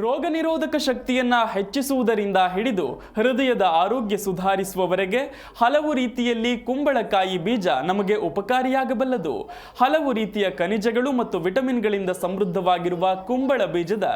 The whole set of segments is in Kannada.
ರೋಗ ನಿರೋಧಕ ಶಕ್ತಿಯನ್ನ ಹೆಚ್ಚಿಸುವುದರಿಂದ ಹಿಡಿದು ಹೃದಯದ ಆರೋಗ್ಯ ಸುಧಾರಿಸುವವರೆಗೆ ಹಲವು ರೀತಿಯಲ್ಲಿ ಕುಂಬಳಕಾಯಿ ಬೀಜ ನಮಗೆ ಉಪಕಾರಿಯಾಗಬಲ್ಲದು. ಹಲವು ರೀತಿಯ ಖನಿಜಗಳು ಮತ್ತು ವಿಟಮಿನ್ಗಳಿಂದ ಸಮೃದ್ಧವಾಗಿರುವ ಕುಂಬಳ ಬೀಜದ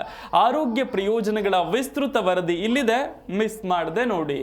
ಆರೋಗ್ಯ ಪ್ರಯೋಜನಗಳ ವಿಸ್ತೃತ ವರದಿ ಇಲ್ಲಿದೆ. ಮಿಸ್ ಮಾಡದೆ ನೋಡಿ.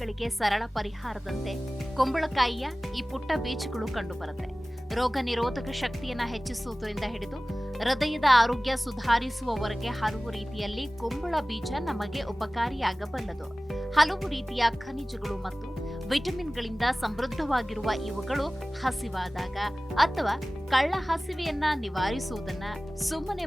ಸಮಸ್ಯೆಗಳಿಗೆ ಸರಳ ಪರಿಹಾರದಂತೆ ಕುಂಬಳಕಾಯಿಯ ಈ ಪುಟ್ಟ ಬೀಜಗಳು ಕಂಡುಬರುತ್ತೆ. ರೋಗ ನಿರೋಧಕ ಶಕ್ತಿಯನ್ನ ಹೆಚ್ಚಿಸುವುದರಿಂದ ಹಿಡಿದು ಹೃದಯದ ಆರೋಗ್ಯ ಸುಧಾರಿಸುವವರೆಗೆ ಹಲವು ರೀತಿಯಲ್ಲಿ ಕುಂಬಳ ಬೀಜ ನಮಗೆ ಉಪಕಾರಿಯಾಗಬಲ್ಲದು. ಹಲವು ರೀತಿಯ ಖನಿಜಗಳು ಮತ್ತು ವಿಟಮಿನ್ಗಳಿಂದ ಸಮೃದ್ಧವಾಗಿರುವ ಇವುಗಳು ಹಸಿವಾದಾಗ ಅಥವಾ ಕಳ್ಳ ಹಸಿವೆಯನ್ನ ನಿವಾರಿಸುವುದನ್ನ ಸುಮ್ಮನೆ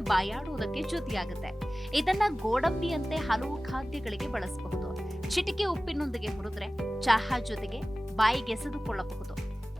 ಬಾಯಾಡುವುದಕ್ಕೆ ಜೊತೆಯಾಗುತ್ತೆ ಇದನ್ನ ಗೋಡಂಬಿಯಂತೆ ಹಲವು ಖಾದ್ಯಗಳಿಗೆ ಬಳಸಬಹುದು. ಚಿಟಿಕೆ ಉಪ್ಪಿನೊಂದಿಗೆ ಹುರಿದ್ರೆ ಚಹಾ ಜೊತೆಗೆ ಬಾಯಿಗೆಸೆದುಕೊಳ್ಳಬಹುದು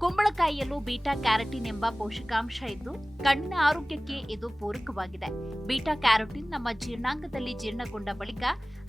ಕುಂಬಳಕಾಯಿಯಲ್ಲೂ ಬೀಟಾ ಕ್ಯಾರಟಿನ್ ಎಂಬ ಪೋಷಕಾಂಶ ಇದ್ದು, ಕಣ್ಣಿನ ಆರೋಗ್ಯಕ್ಕೆ ಇದು ಪೂರಕವಾಗಿದೆ. ಬೀಟಾ ಕ್ಯಾರೋಟಿನ್ ನಮ್ಮ ಜೀರ್ಣಾಂಗದಲ್ಲಿ ಜೀರ್ಣಗೊಂಡ ಬಳಿಕ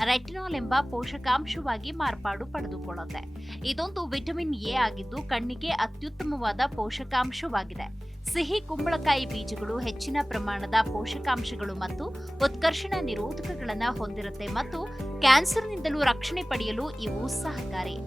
ರೆಟಿನಾಲ್ ಎಂಬ ಪೋಷಕಾಂಶವಾಗಿ ಮಾರ್ಪಾಡು ಪಡೆದುಕೊಳ್ಳುತ್ತೆ. ಇದೊಂದು ವಿಟಮಿನ್ ಎ ಆಗಿದ್ದು, ಕಣ್ಣಿಗೆ ಅತ್ಯುತ್ತಮವಾದ ಪೋಷಕಾಂಶವಾಗಿದೆ. ಸಿಹಿ ಕುಂಬಳಕಾಯಿ ಬೀಜಗಳು ಹೆಚ್ಚಿನ ಪ್ರಮಾಣದ ಪೋಷಕಾಂಶಗಳು ಮತ್ತು ಉತ್ಕರ್ಷಣ ನಿರೋಧಕಗಳನ್ನು ಹೊಂದಿರುತ್ತೆ ಮತ್ತು ಕ್ಯಾನ್ಸರ್ನಿಂದಲೂ ರಕ್ಷಣೆ ಪಡೆಯಲು ಇವು ಸಹಕಾರಿ.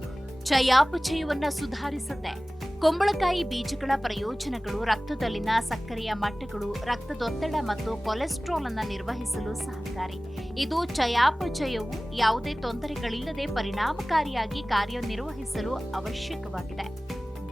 ಚಯಾಪಚಯವನ್ನು ಸುಧಾರಿಸುತ್ತೆ. ಕುಂಬಳಕಾಯಿ ಬೀಜಗಳ ಪ್ರಯೋಜನಗಳು, ರಕ್ತದಲ್ಲಿನ ಸಕ್ಕರೆಯ ಮಟ್ಟಗಳು, ರಕ್ತದೊತ್ತಡ ಮತ್ತು ಕೊಲೆಸ್ಟ್ರಾಲ್ ಅನ್ನು ನಿರ್ವಹಿಸಲು ಸಹಕಾರಿ. ಇದು ಚಯಾಪಚಯವು ಯಾವುದೇ ತೊಂದರೆಗಳಿಲ್ಲದೆ ಪರಿಣಾಮಕಾರಿಯಾಗಿ ಕಾರ್ಯನಿರ್ವಹಿಸಲು ಅವಶ್ಯಕವಾಗಿದೆ.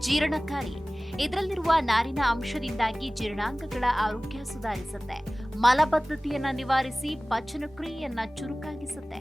ಜೀರ್ಣಕಾರಿ ಇದರಲ್ಲಿರುವ ನಾರಿನ ಅಂಶದಿಂದಾಗಿ ಜೀರ್ಣಾಂಗಗಳ ಆರೋಗ್ಯ ಸುಧಾರಿಸುತ್ತೆ. ಮಲಬದ್ಧತೆಯನ್ನ ನಿವಾರಿಸಿ ಪಚನ ಕ್ರಿಯೆಯನ್ನ ಚುರುಕಾಗಿಸುತ್ತೆ.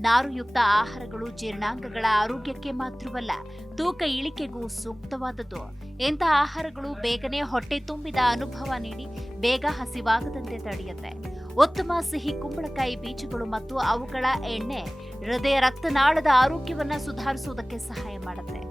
ನಾರುಯುಕ್ತ ಆಹಾರಗಳು ಜೀರ್ಣಾಂಗಗಳ ಆರೋಗ್ಯಕ್ಕೆ ಮಾತ್ರವಲ್ಲ, ತೂಕ ಇಳಿಕೆಗೂ ಸೂಕ್ತವಾದದ್ದು. ಇಂಥ ಆಹಾರಗಳು ಬೇಗನೆ ಹೊಟ್ಟೆ ತುಂಬಿದ ಅನುಭವ ನೀಡಿ ಬೇಗ ಹಸಿವಾಗದಂತೆ ತಡೆಯುತ್ತೆ. ಉತ್ತಮ ಸಿಹಿ ಕುಂಬಳಕಾಯಿ ಬೀಜಗಳು ಮತ್ತು ಅವುಗಳ ಎಣ್ಣೆ ಹೃದಯ ರಕ್ತನಾಳದ ಆರೋಗ್ಯವನ್ನ ಸುಧಾರಿಸುವುದಕ್ಕೆ ಸಹಾಯ ಮಾಡುತ್ತೆ.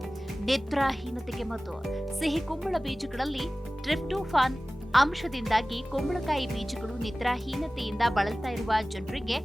ನಿದ್ರಾಹೀನತೆಗೆ ಮತ್ತು ಸಿಹಿ ಕುಂಬಳ ಬೀಜಗಳಲ್ಲಿ ಟ್ರಿಪ್ಟೋಫಾನ್ ಅಂಶದಿಂದಾಗಿ ಕುಂಬಳಕಾಯಿ ಬೀಜಗಳು ನಿದ್ರಾಹೀನತೆಯಿಂದ ಬಳಲ್ತಾ ಇರುವ ಜನರಿಗೆ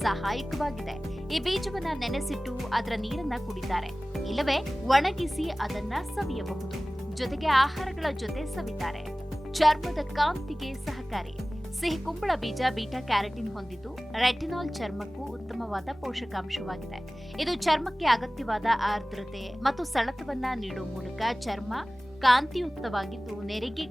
ಸಹಾಯಕವಾಗಿದೆ. ಈ ಬೀಜವನ್ನ ನೆನೆಸಿಟ್ಟು ಅದರ ನೀರನ್ನ ಕುಡಿತಾರೆ. ಇಲ್ಲವೇ ಒಣಗಿಸಿ ಅದನ್ನ ಸವಿಯಬಹುದು. ಜೊತೆಗೆ ಆಹಾರಗಳ ಜೊತೆ ಸವಿತಾರೆ. ಚರ್ಮದ ಕಾಂತಿಗೆ ಸಹಕಾರಿ. ಸಿಹಿ ಕುಂಬಳ ಬೀಜ ಬೀಟಾ ಕ್ಯಾರಟಿನ್ ಹೊಂದಿದ್ದು ರೆಟಿನಾಲ್ ಚರ್ಮಕ್ಕೂ ಉತ್ತಮವಾದ ಪೋಷಕಾಂಶವಾಗಿದೆ. ಇದು ಚರ್ಮಕ್ಕೆ ಅಗತ್ಯವಾದ ಆರ್ದ್ರತೆ ಮತ್ತು ಸೆಳೆತವನ್ನ ನೀಡುವ ಮೂಲಕ ಚರ್ಮ ಕಾಂತಿಯುಕ್ತವಾಗಿದ್ದು ನೆರಿಗೆ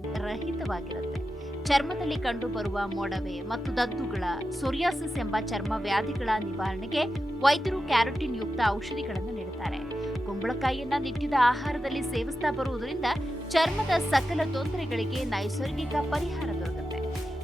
ರಹಿತವಾಗಿರುತ್ತೆ. ಚರ್ಮದಲ್ಲಿ ಕಂಡುಬರುವ ಮೊಡವೆ ಮತ್ತು ದದ್ದುಗಳ, ಸೊರಿಯಾಸಿಸ್ ಎಂಬ ಚರ್ಮ ವ್ಯಾಧಿಗಳ ನಿವಾರಣೆಗೆ ವೈದ್ಯರು ಕ್ಯಾರೋಟಿನ್ ಯುಕ್ತ ಔಷಧಿಗಳನ್ನು ನೀಡುತ್ತಾರೆ. ಕುಂಬಳಕಾಯಿಯನ್ನ ನಿತ್ಯದ ಆಹಾರದಲ್ಲಿ ಸೇವಿಸ್ತಾ ಬರುವುದರಿಂದ ಚರ್ಮದ ಸಕಲ ತೊಂದರೆಗಳಿಗೆ ನೈಸರ್ಗಿಕ ಪರಿಹಾರ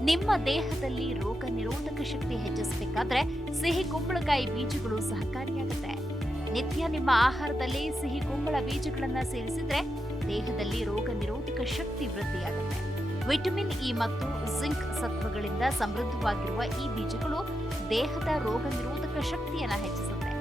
ನಿಮ್ಮ ದೇಹದಲ್ಲಿ ರೋಗ ನಿರೋಧಕ ಶಕ್ತಿ ಹೆಚ್ಚಿಸಬೇಕಾದ್ರೆ ಸಿಹಿ ಕುಂಬಳಕಾಯಿ ಬೀಜಗಳು ಸಹಕಾರಿಯಾಗುತ್ತೆ. ನಿತ್ಯ ನಿಮ್ಮ ಆಹಾರದಲ್ಲಿ ಸಿಹಿ ಕುಂಬಳ ಬೀಜಗಳನ್ನ ಸೇರಿಸಿದ್ರೆ ದೇಹದಲ್ಲಿ ರೋಗ ನಿರೋಧಕ ಶಕ್ತಿ ವೃದ್ಧಿಯಾಗುತ್ತೆ. ವಿಟಮಿನ್ ಇ ಮತ್ತು ಜಿಂಕ್ ಸತ್ವಗಳಿಂದ ಸಮೃದ್ಧವಾಗಿರುವ ಈ ಬೀಜಗಳು ದೇಹದ ರೋಗ ನಿರೋಧಕ ಶಕ್ತಿಯನ್ನ ಹೆಚ್ಚಿಸುತ್ತೆ.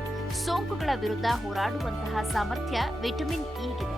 ಸೋಂಕುಗಳ ವಿರುದ್ಧ ಹೋರಾಡುವಂತಹ ಸಾಮರ್ಥ್ಯ ವಿಟಮಿನ್ ಇಗಿದೆ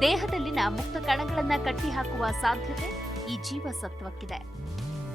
ದೇಹದಲ್ಲಿನ ಮುಕ್ತ ಕಣಗಳನ್ನ ಕಟ್ಟಿಹಾಕುವ ಸಾಧ್ಯತೆ ಈ ಜೀವಸತ್ವಕ್ಕಿದೆ.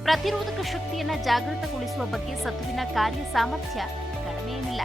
ಪ್ರತಿರೋಧಕ ಶಕ್ತಿಯನ್ನ ಜಾಗೃತಗೊಳಿಸುವ ಬಗ್ಗೆ ಸತುವಿನ ಕಾರ್ಯ ಸಾಮರ್ಥ್ಯ ಕಡಿಮೆಯೇನಿಲ್ಲ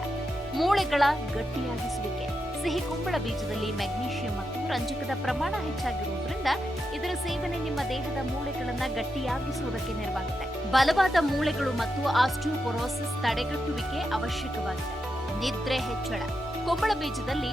ಮೂಳೆಗಳ ಗಟ್ಟಿಯಾಗಿಸುವಿಕೆ, ಸಿಹಿ ಕುಂಬಳ ಬೀಜದಲ್ಲಿ ಮೆಗ್ನೀಷಿಯಂ ಮತ್ತು ರಂಜಕದ ಪ್ರಮಾಣ ಹೆಚ್ಚಾಗಿರುವುದರಿಂದ ಇದರ ಸೇವನೆ ನಿಮ್ಮ ದೇಹದ ಮೂಳೆಗಳನ್ನ ಗಟ್ಟಿಯಾಗಿಸುವುದಕ್ಕೆ ನೆರವಾಗುತ್ತೆ. ಬಲವಾದ ಮೂಳೆಗಳು ಮತ್ತು ಆಸ್ಟಿಯೋಪೊರೋಸಿಸ್ ತಡೆಗಟ್ಟುವಿಕೆ ಅವಶ್ಯಕವಾಗಿದೆ. ನಿದ್ರೆ ಹೆಚ್ಚಳ, ಕುಂಬಳ ಬೀಜದಲ್ಲಿ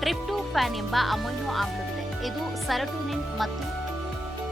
ಟ್ರಿಪ್ಟೋಫ್ಯಾನ್ ಎಂಬ ಅಮೈನೋ ಆಮ್ಲವಿದೆ. ಇದು ಸರಟೋನಿನ್ ಮತ್ತು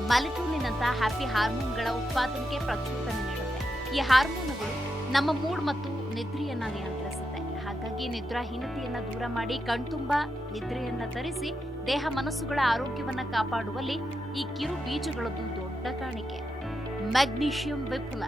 ಮೆಲಟೋನಿನ್ ಅಂತ ಹ್ಯಾಪಿ ಹಾರ್ಮೋನ್ಗಳ ಉತ್ಪಾದನೆಗೆ ಪ್ರಚೋದನೆ ನೀಡುತ್ತೆ. ಈ ಹಾರ್ಮೋನುಗಳು ನಮ್ಮ ಮೂಡ್ ಮತ್ತು ನಿದ್ರೆಯನ್ನ ನಿಯಂತ್ರಿಸುತ್ತೆ. ಹಾಗಾಗಿ ನಿದ್ರಾಹೀನತೆಯನ್ನ ದೂರ ಮಾಡಿ ಕಣ್ತುಂಬ, ನಿದ್ರೆಯನ್ನ ತರಿಸಿ ದೇಹ ಮನಸ್ಸುಗಳ ಆರೋಗ್ಯವನ್ನ ಕಾಪಾಡುವಲ್ಲಿ ಈ ಕಿರು ಬೀಜಗಳದ್ದು ದೊಡ್ಡ ಕಾಣಿಕೆ. ಮೆಗ್ನೀಷಿಯಂ ವಿಪುಲ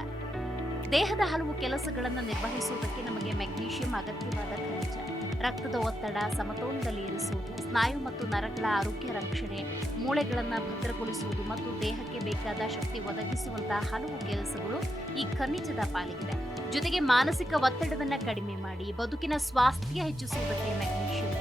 ದೇಹದ ಹಲವು ಕೆಲಸಗಳನ್ನು ನಿರ್ವಹಿಸುವುದಕ್ಕೆ ನಮಗೆ ಮೆಗ್ನೀಷಿಯಂ ಅಗತ್ಯವಾದ ಖನಿಜ. ರಕ್ತದ ಒತ್ತಡ, ಸಮತೋಲನದಲ್ಲಿ ಇರಿಸುವುದು, ಸ್ನಾಯು ಮತ್ತು ನರಗಳ ಆರೋಗ್ಯ ರಕ್ಷಣೆ, ಮೂಳೆಗಳನ್ನು ಭದ್ರಗೊಳಿಸುವುದು ಮತ್ತು ದೇಹಕ್ಕೆ ಬೇಕಾದ ಶಕ್ತಿ ಒದಗಿಸುವಂತಹ ಹಲವು ಕೆಲಸಗಳು ಈ ಖನಿಜದ ಪಾಲಿಗಿದೆ. ಜೊತೆಗೆ ಮಾನಸಿಕ ಒತ್ತಡವನ್ನು ಕಡಿಮೆ ಮಾಡಿ, ಬದುಕಿನ ಸ್ವಾಸ್ಥ್ಯ ಹೆಚ್ಚಿಸುವುದಕ್ಕೆ ಮೆಗ್ನೀಷಿಯಂ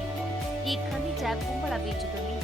ಈ ಖನಿಜ ಕುಂಬಳ ಬೀಜದಲ್ಲಿ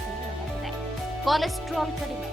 ಕೊಲೆಸ್ಟ್ರಾಲ್ ಕಡಿಮೆ.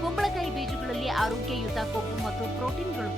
ಕುಂಬಳಕಾಯಿ ಬೀಜಗಳಲ್ಲಿ ಆರೋಗ್ಯಯುತ ಕೊಬ್ಬು ಮತ್ತು ಪ್ರೋಟೀನ್ಗಳು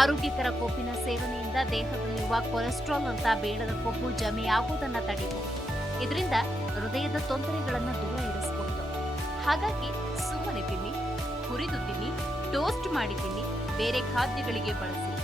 ಆರೋಗ್ಯಕರ ಕೊಬ್ಬಿನ ಸೇವನೆಯಿಂದ ದೇಹದಲ್ಲಿರುವ ಕೊಲೆಸ್ಟ್ರಾಲ್ ಅಂತ ಬೇಡದ ಕೊಬ್ಬು ಜಮೆಯಾಗುವುದನ್ನು ತಡೆಯಬಹುದು ಇದರಿಂದ ಹೃದಯದ ತೊಂದರೆಗಳನ್ನು ದೂರ ಇರಿಸಬಹುದು. ಹಾಗಾಗಿ ಸುಮ್ಮನೆ ತಿನ್ನಿ ಹುರಿದು ತಿನ್ನಿ, ಟೋಸ್ಟ್ ಮಾಡಿ ತಿನ್ನಿ, ಬೇರೆ ಖಾದ್ಯಗಳಿಗೆ ಬಳಸಿ.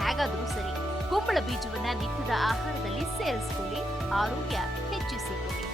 ಹೇಗಾದರೂ ಸರಿ, ಕುಂಬಳ ಬೀಜವನ್ನ ನಿತ್ಯದ ಆಹಾರದಲ್ಲಿ ಸೇರಿಸಿಕೊಳ್ಳಿ, ಆರೋಗ್ಯ ಹೆಚ್ಚಿಸಿಕೊಳ್ಳಿ.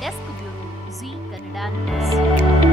Desk bureau Zee Kannada news.